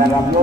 นะครับโย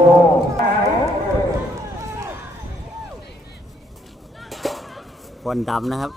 ควันดำนะครับ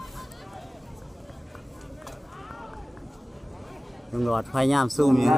ตำรวจพยายามซูมอยู่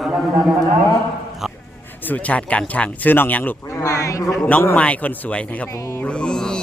ครับสุชาติการช่างชื่อน้องหยังลูก น้องไม้คนสวยนะครับโอ้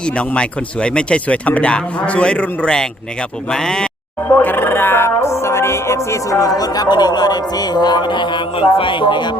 ยน้องไม้คนสวยไม่ใช่สวยธรรมดา สวยรุนแรงนะครับผมแม่ กราบสวัสดี FC สุรุทุกคนครับวันนี้เราเอฟซีหาไม่ได้หางเมืองไฟนะครับ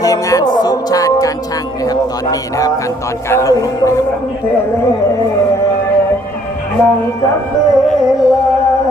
ทีมงานสุชาติการช่างนะครับ ตอนนี้นะครับขั้นตอนการลงนมนะครับ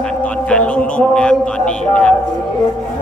ขั้นตอนการลงนมนะครับตอนนี้นะครับ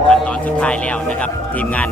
ขั้นตอนสุดท้ายแล้วนะครับ ทีมงาน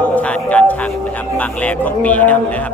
สุชาติการช่างนะครับบางแรกของปีนะครับนะครับ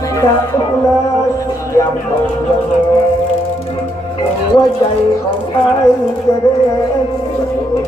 ตอนนี้นะครับหัวใจของไอ้จะได้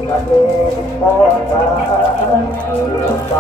กันเองพอตาไป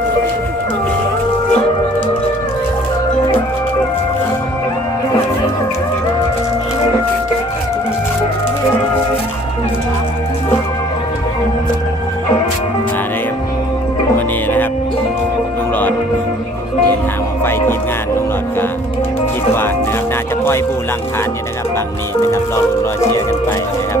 รอลุ้นรอเชียร์กันไปนะครับ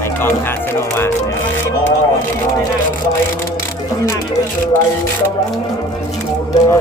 ไอกองคาสโนวา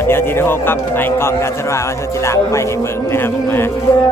เดี๋ยวทีเดียวครับไอกองคาสโนวาว่าจะลางไปให้เบิ่งนะครับมา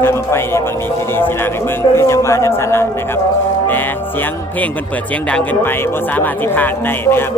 ถ้ามาไปเนี่ยบางทีทีเดีสิลางให้เบิ่งคือจังหวะจังสันละนะครับ แต่เสียงเพลงเพิ่นเปิดเสียงดังเกินไปบ่สามารถที่พากได้นะครับ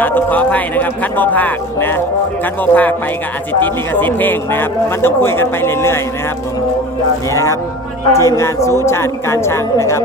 ก็ต้องขออภัยนะครับคันบ่พากนะคันบ่พากไปก็อาจสิติดลิขสิทธิ์เพลงนะครับ มันต้องคุยกันไปเรื่อยๆนะครับผมนี่นะครับทีมงานสู้ชาติการช่างนะครับ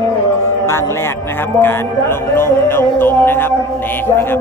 บ้างแรกนะครับ การลงนมนมตมนะครับนี่นะครับ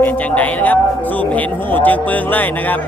เป็นจังไดนะครับซูมเห็นหูจึงปึงเลยนะครับ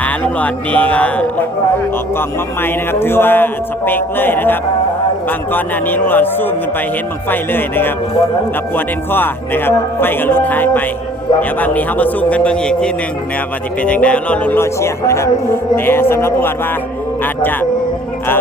อาลุงหลอดนี่ก็ออกกล้องมาใหม่นะครับ ถือว่าสเปคเลยนะครับ บางก่อนหน้านี้ลุงหลอดซูมขึ้นไปเห็นบางไฟเลยนะครับแล้วปวดเอ็นข้อนะครับ ไฟก็ลุดหายไป เดี๋ยวบางนี้เขามาซูมกันเบิ่งอีกที่หนึ่งนะครับว่าจะเป็นอย่างไรรอดลุ้นรอดเชียร์นะครับ แต่สำหรับลุงหลอดว่าอาจจะ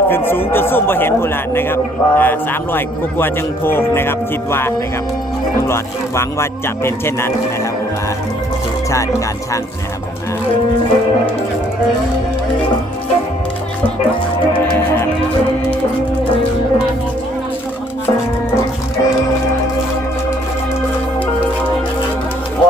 ขึ้นสูงจนซูมบ่เห็นพูนละนะครับสามร้อยกลัวจังโพนะครับคิดว่านะครับลุงหลอดหวังว่าจะเป็นเช่นนั้นนะครับมาสุชาติการช่างนะครับอ่า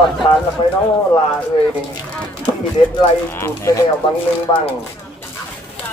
อดฐานละไปน้องลาเอ้ยที่เด็ดไรจุดไปแนวบางหนึ่งบาง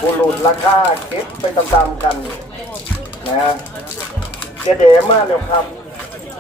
บุรุษราคาเก็บไปตามๆกันนะเจเดมาแล้วครับ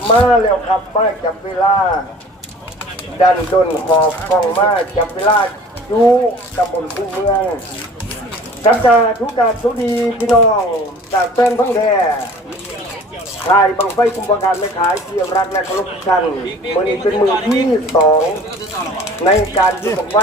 มาแล้วครับมาจับเวลา ดันดนหอบกล้องมาจับเวลาอยู่ตำบลคู่เมืองกับกาทุกการทุดีพี่น้องจากแฟนพังแท้ ขายบังไฟคุมประการไม่ขายเกี่ยวรักและเคารพทุกท่านมือนี้เป็นมือที่สองในการที่บังไฟ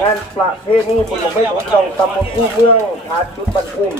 งานประเพณีบุญบังไฟของตำบลคู่เมืองผาจุดบรรทุม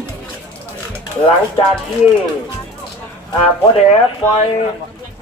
หลังจากที่อ่าพอแดดปล่อย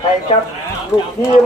ให้กับลูกทีม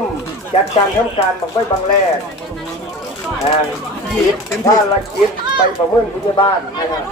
จัดการทำการบังไฟบางแรกอ่าจิตภารกิจไปประเมินผู้ใหญ่บ้านนะครับ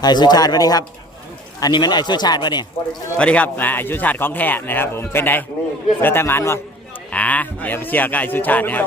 ไอสุชาติสวัสดีครับ อันนี้มันไอสุชาติวะเนี่ยสวัสดีครับไอสุชาติของแท้นะครับ ผมเป็นไงเรือแต่มันวะอ่าเดี๋ยวไปเชื่อกับไอสุชาตินะครับ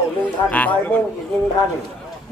อ่าไปเมืองอีกหนึ่งท่าน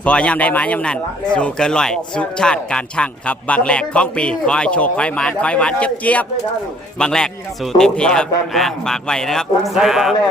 พอย่ำได้มาย่ำนั้นสู่เกินร้อยสุชาติการช่างครับบางแรกของปีคอยโชคคอยหมานคอยหวานเจี๊ยบเจี๊ยบานบางแรกสู่เต็มที่ครับอะฝากไว้นะครับส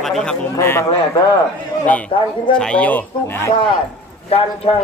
วัสดีครับผมนะนี่กับการที่งานชัยโยนะครับการช่าง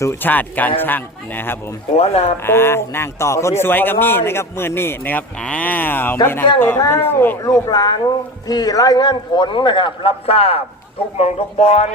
สุชาติการช่างนะครับผมหัวหน้าอ่าตู้นั่งต่อคนสวยก็มีนะครับมือนี่นะครับอ้าวกับมีนั่งแจ้งต่อให้คทั้นงสวยลูกหลานที่รายงานผลนะครับ รับทราบทุกหมองทุกบอล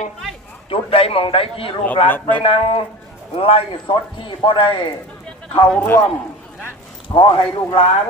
จุดใดหมองใดที่ลูกหลานไปนั่งไล่สดที่บ่ได้เข้าร่วม ขอให้ลูกหลาน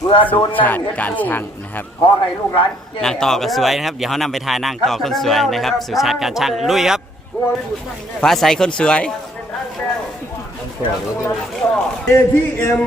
เมื่อโดสุนนั่ชานติการช่างนะครับขอให้ลูกหลานแก้นั่งต่อก็สวยนะครับ เดี๋ยวเขานำไปถ่ายนั่งต่อคนสวยนะครับ สุชาติการช่างลุยครับ ฟ้าใสคนสวยเอพีเอม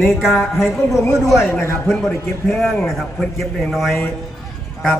นี่กะให้ความร่วมมือด้วยนะครับ เพิ่นบริเก็บแพงนะครับ เพิ่นเก็บน้อยๆกับ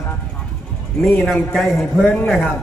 มีนำใจให้เพิ่นนะครับ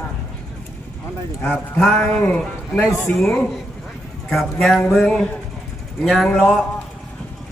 ครับทางในสิงห์กับยางเบิงยางเลาะ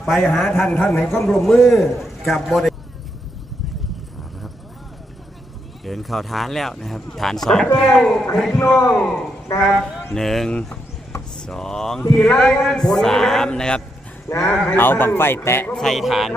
ไปหาท่านท่านไหนก็ร่วมมือกับบริ เดิ นเข้าฐานแล้วนะครับ ฐานสองแจ้งให้พี่น้องนะครับหนึ่งสองที่รายงานผลสานะครัมบนะครับนะให้เอาท่นบังไฟแตะใส่ฐาน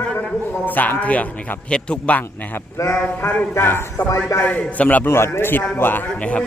สามเถื่อนะครับเฮ็ดทุกบังนะครับแล้วท่านจะสบายใจสำหรับลุงหลอดคิดว่านะครับ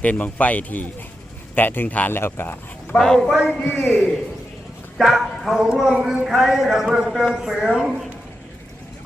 เป็นบังไฟที่แตะถึงฐานแล้วก็บางไฟที่จะเข้าร่วมคือใครนะครับเพิ่มเติมเสริม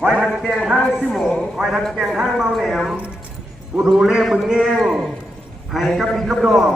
คอยทันแกงทางสิโมงคอยทันแกงทางเบาแหลมผู้ดูแลบึงเงี้ยงให้กับพี่กับดอก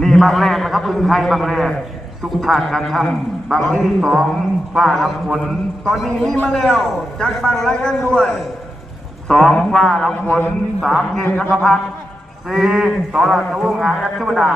นี่บางแรกนะครับพึ่งไทยบางแรกสุขชาติการทำบางที่สองฟ้ารับฝนตอนนี้มีมาแล้วจากบางรายงานด้วยสองฟ้ารับฝนสามเทพจักรพรรดิสี่ตอราชวงศ์งานแอคทิวดา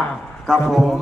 กับผม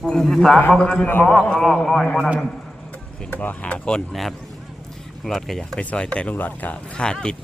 กลุ่มที่สามก็ขึ้นล้อกระลอกน้อยคนนั้นขึ้นบ่หาคนนะครับลุงหลอดก็อยากไปซอยแต่ลุงหลอดก็ค่าติด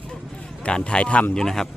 การถ่ายถ้ำอยู่นะครับ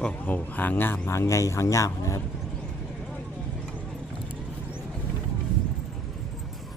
โอ้โห หางงาม หางไงหางงามนะครับ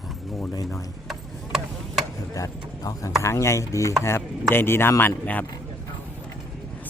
หางงูน้อยๆดัดเอาขังหาง ใหญ่ดีนะครับใหญ่ดีน้ำมันนะครับ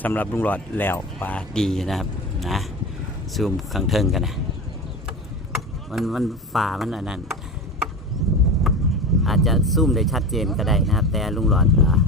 สำหรับลุงหลอดแล้วปลาดีนะครับนะซูมขังเทิงกันนะมันมันฝ่ามันอันนั้น อาจจะซูมได้ชัดเจนก็ได้นะครับ แต่ลุงหลอดอะ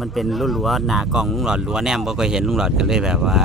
มันเป็นรุ่นรัวหนากล่องลุงหลอดรัวแนมบ่เคยเห็นลุงหลอดก็เลยแบบว่า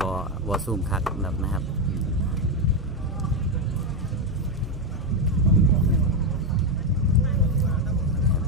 บ่บ่ซูมคักแบบนะครับ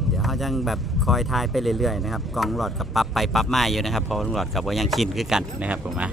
เดี๋ ยังแบบคอยทายไปเรื่อยๆนะครับกองหลอดกับปั๊บไปปั๊บมาอยู่นะครับเพอลุงหลอดกับว่ายังชินคือกันนะครับผมนะ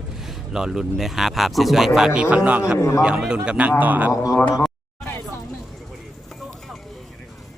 รอลุ้นเนื้อหาภาพสวยๆฝากพี่ฝากน้องครับเดี๋ยวมาลุ้นกับนั่งต่อครับ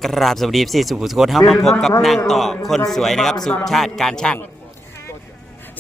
กราบสวัสดีสี่สุขุมสุขเข้ามาพบกับนางต่อคนสวยนะครับ สุชาติการช่าง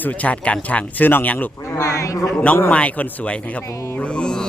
สุชาติการช่างชื่อน้องยังลูก น้องไม้คนสวยนะครับอุ้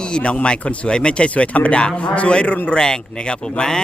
ยน้องไม้คนสวยไม่ใช่สวยธรรมดา สวยรุนแรงนะครับผมแม่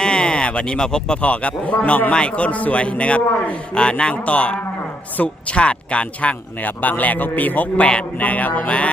วันนี้มาพบมาพอครับน้องไม้คนสวยนะครับอ่านางต่อสุชาติการช่างนะครับบางแรกของปี 68 นะครับผมแม่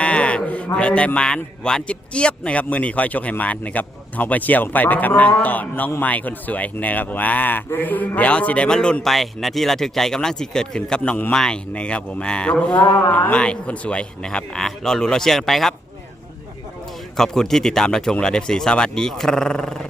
เหลือแต่หมานหวานเจี๊ยบๆนะครับมือนี้คอยชกให้หมานนะครับ เขาไปเชียร์บังไฟไปกับนางต่อน้องไม้คนสวยนะครับผมอ่า เดี๋ยวสิได้มาลุ้นไปนาทีระทึกใจกำลังสิเกิดขึ้นกับน้องไม้นะครับผมอ่าน้องไม้คนสวยนะครับอะรอลุ้นรอเชื่อกันไปครับ ขอบคุณที่ติดตามรับชมเราเดฟซีสวัสดีครับ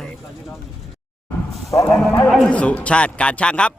สุชาติการช่างครับ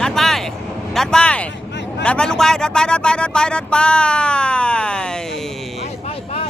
ดันไป ดันไป ดันไปลูกไปดันไปดันไปดันไปดันไป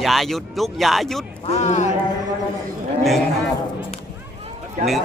อย่าหยุดลูกอย่าหยุดหนึ่งหนึ่ง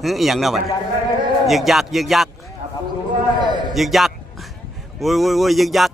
เฮ้ยอหย่างนั้นวะยึกยักยึกยักยึกยักโอ้ยโอ้ยโอ้ยยึกยัก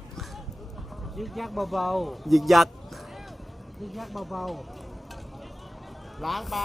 ยึกยักเบายึกยักๆยึกยักเบาๆล้างไป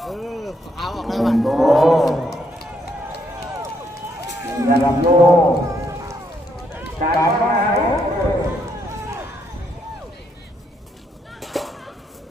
เออเอาออกเลยว่ะยังโยการมา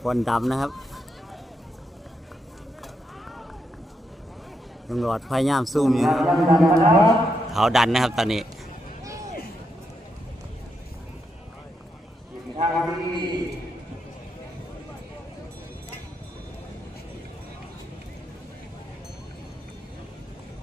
ควันดำนะครับตำรวจพยายามซุ่มอยู่เขาดันนะครับตอนนี้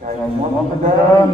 ใจหมดเหมือนเดิม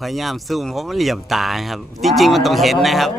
พยายามซูมเพราะมันเหลี่ยมตาครับ จริง ๆ มันต้องเห็นนะครับ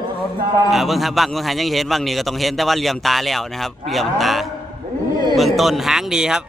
อ่าเบื้องหาบังเบื้องหันยังเห็นบางนี่ก็ต้องเห็นแต่ว่าเหลี่ยมตาแล้วนะครับ เหลี่ยมตา เบื้องต้นหางดีครับ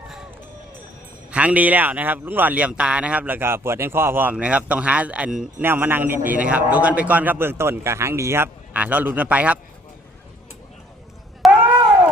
หางดีแล้วนะครับลุงหลอดเหลี่ยมตานะครับ แล้วก็ปวดในข้อพร้อมนะครับ ต้องหาอันแนวมานั่งดีๆนะครับ ดูกันไปก่อนครับเบื้องต้นกับหางดีครับ อะเราลุ้นกันไปครับ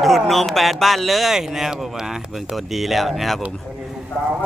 ดูดนมแปดบ้านเลยนะครับผมอะเบื้องต้นดีแล้วนะครับผม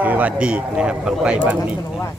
ถือว่าดีนะครับบังไฟบังนี้ว่า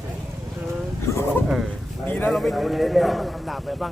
เออดีนะเราไม่รู้มันทำดาบอะไรบ้าง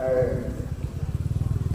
เออ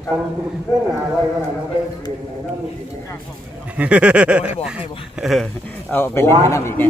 ทำเครื่องอะไรกันเราไปเปลี่ยนไหนนั่นมีไหมให้บอกให้บอกเออเอาไปเล่นให้น้ำอีกเนี่ย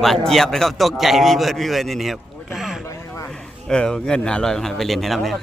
หวานเจี๊ยบนะครับตกใจพี่เบิร์ดพี่เบิร์ดนี่นี่ครับโอ้ยจ้างอะไรให้ว่าเออเงินหาลอยมาไปเล่นให้น้ำเนี่ย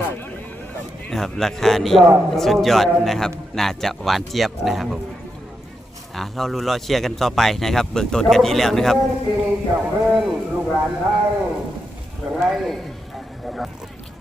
นะครับราคานี้สุดยอดนะครับ น่าจะหวานเจี๊ยบนะครับผมอะเรารู้รอเชียร์กันต่อไปนะครับ เบื้องต้นกันดีแล้วนะครับเจ้าเพื่อนลูกหลานทั้งอย่างไร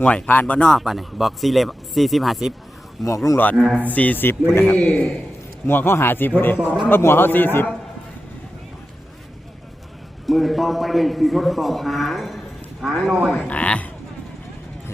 ห่วยผ่านบ่นอกป่ะเนี่ยบอกสี่เลสี่สิบห้าสิบหมวกลุงหลอดสี่สิบมือนะครับนี้หมวกเขาหาสิบเลยเพราะหมวกเขาสี่สิบมือต่อไปหนึ่งสี่ทดสอบหางหางหน่อยอะ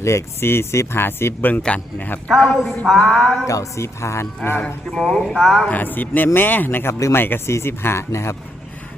เลขสี่สิบห้าสิบเบิ่งกันนะครับเก้าสิบหางเก่าสีพานอ่านะครับชั่วโมงตามห้าสิบแน่แม่นะครับหรือไม่ก็สี่สิบห้านะครับ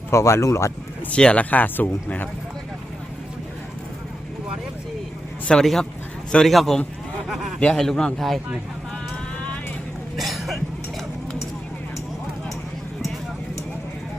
เพราะว่าลุงหลอดเชียร์ราคาสูงนะครับ สวัสดีครับ สวัสดีครับผม เดี๋ยวให้ลูกน้องทายหน่อย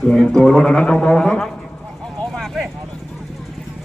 เกินตัวรถนั้นเบาๆครับ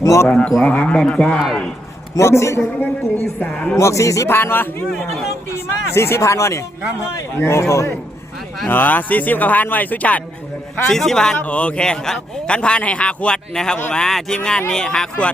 หมวกด้านขวาหางด้านซ้าย หมวกสีหมวกสี่สิบพันวะสี่สิบพันวะนี่โอ้โหอ๋อสี่สิบกับพันไว้สุชาติสี่สิบพันโอเคกันพันให้หาขวดนะครับผมอ่าทีมงานนี้หาขวด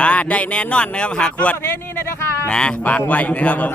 อ่าได้แน่นอนนะครับหาขวดประเพณีนะเจ้าค่ะนะฝากไว้นะครับผม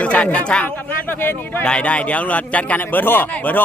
สุชาติกันช่างกับงานประเพณีด้วยได้ได้เดี๋ยวเราจัดการเบอร์โทรเบอร์โทร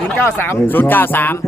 ศูนย์เก้าสามศูนย์เก้าสามพ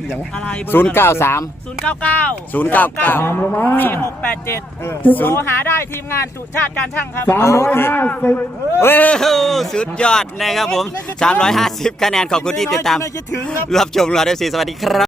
อดีปลาใหม่แล้วมีปลาใหม่แล้วอะไรเบอร์ศูนย์เก้าสาม ศูนย์เก้าเก้าศูนย์เก้าเก้าตามลงมาสี่หกแปดเจ็ดโทรหาได้ทีมงานจุชาติการช่างครับ สามร้อยห้าสิบเว้ยสุดยอดนะครับผม 350 คะแนนขอบคุณที่ติดตามรับชมเราด้วยสิสวัสดีครับ